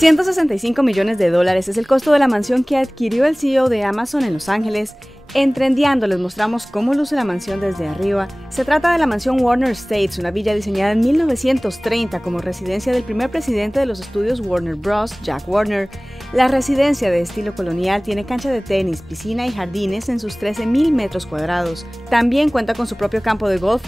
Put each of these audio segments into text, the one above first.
165 millones de dólares es el costo de la mansión que adquirió el CEO de Amazon en Los Ángeles. En les mostramos cómo luce la mansión desde arriba. Se trata de la mansión Warner States, una villa diseñada en 1930 como residencia del primer presidente de los estudios Warner Bros., Jack Warner. La residencia de estilo colonial tiene cancha de tenis, piscina y jardines en sus 13.000 metros cuadrados. También cuenta con su propio campo de golf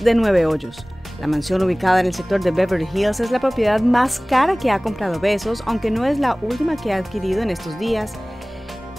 de 9 hoyos. La mansión ubicada en el sector de Beverly Hills es la propiedad más cara que ha comprado Bezos, aunque no es la última que ha adquirido en estos días.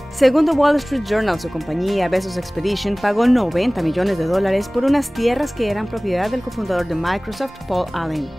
Según The Wall Street Journal, su compañía Bezos Expedition pagó 90 millones de dólares por unas tierras que eran propiedad del cofundador de Microsoft, Paul Allen.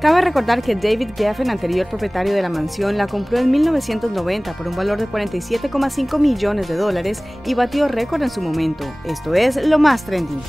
Cabe recordar que David Geffen, anterior propietario de la mansión, la compró en 1990 por un valor de 47,5 millones de dólares y batió récord en su momento. Esto es lo más trending.